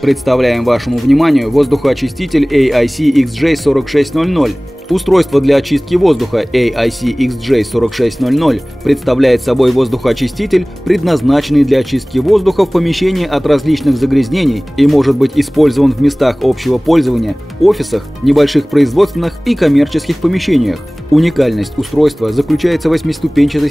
Представляем вашему вниманию воздухоочиститель AIC XJ4600. Устройство для очистки воздуха AIC XJ4600 представляет собой воздухоочиститель, предназначенный для очистки воздуха в помещении от различных загрязнений и может быть использован в местах общего пользования, офисах, небольших производственных и коммерческих помещениях. Уникальность устройства заключается в восьмиступенчатой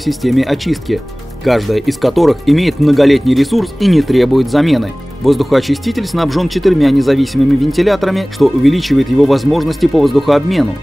системе очистки, каждая из которых имеет многолетний ресурс и не требует замены. Воздухоочиститель снабжен четырьмя независимыми вентиляторами, что увеличивает его возможности по воздухообмену.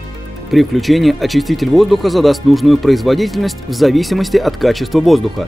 При включении очиститель воздуха задаст нужную производительность в зависимости от качества воздуха.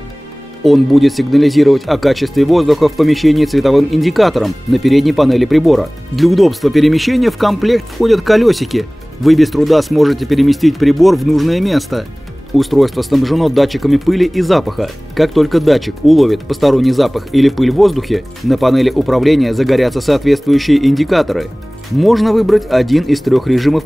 Он будет сигнализировать о качестве воздуха в помещении цветовым индикатором на передней панели прибора. Для удобства перемещения в комплект входят колесики. Вы без труда сможете переместить прибор в нужное место. Устройство снабжено датчиками пыли и запаха. Как только датчик уловит посторонний запах или пыль в воздухе, на панели управления загорятся соответствующие индикаторы. Можно выбрать один из трех режимов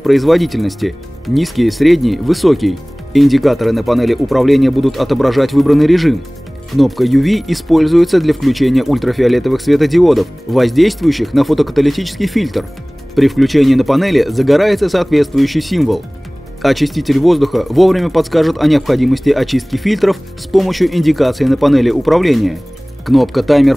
производительности – низкий, средний, высокий. Индикаторы на панели управления будут отображать выбранный режим. Кнопка UV используется для включения ультрафиолетовых светодиодов, воздействующих на фотокаталитический фильтр. При включении на панели загорается соответствующий символ – Очиститель воздуха вовремя подскажет о необходимости очистки фильтров с помощью индикации на панели управления. Кнопка «Таймер»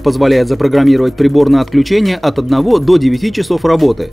позволяет запрограммировать прибор на отключение от 1 до 9 часов работы.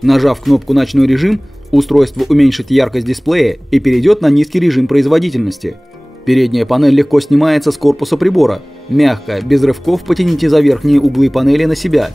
Нажав кнопку «Ночной режим», устройство уменьшит яркость дисплея и перейдет на низкий режим производительности. Передняя панель легко снимается с корпуса прибора. Мягко, без рывков потяните за верхние углы панели на себя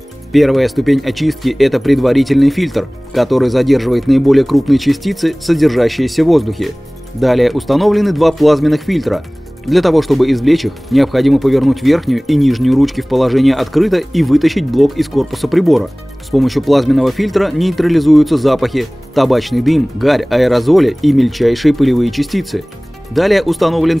Первая ступень очистки – это предварительный фильтр, который задерживает наиболее крупные частицы, содержащиеся в воздухе. Далее установлены два плазменных фильтра. Для того, чтобы извлечь их, необходимо повернуть верхнюю и нижнюю ручки в положение открыто и вытащить блок из корпуса прибора. С помощью плазменного фильтра нейтрализуются запахи, табачный дым, гарь, аэрозоли и мельчайшие пылевые частицы. Далее установлен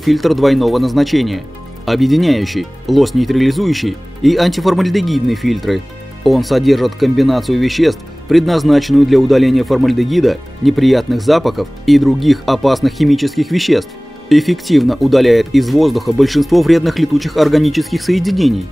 фильтр двойного назначения – объединяющий, лос-нейтрализующий и антиформальдегидный фильтры – он содержит комбинацию веществ, предназначенную для удаления формальдегида, неприятных запахов и других опасных химических веществ. Эффективно удаляет из воздуха большинство вредных летучих органических соединений.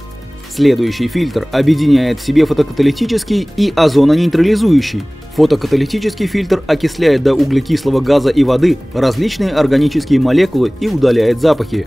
Следующий фильтр объединяет в себе фотокаталитический и озононейтрализующий. Фотокаталитический фильтр окисляет до углекислого газа и воды различные органические молекулы и удаляет запахи.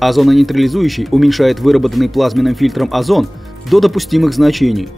Озононейтрализующий уменьшает выработанный плазменным фильтром озон до допустимых значений.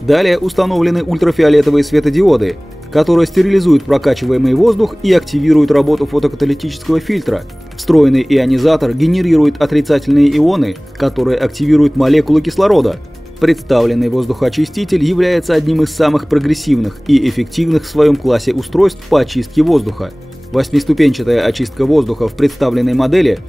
Далее установлены ультрафиолетовые светодиоды, которые стерилизуют прокачиваемый воздух и активируют работу фотокаталитического фильтра. Встроенный ионизатор генерирует отрицательные ионы, которые активируют молекулы кислорода. Представленный воздухоочиститель является одним из самых прогрессивных и эффективных в своем классе устройств по очистке воздуха. Восьмиступенчатая очистка воздуха в представленной модели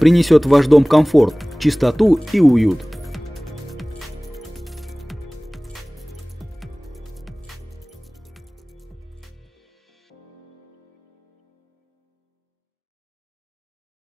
принесет в ваш дом комфорт, чистоту и уют.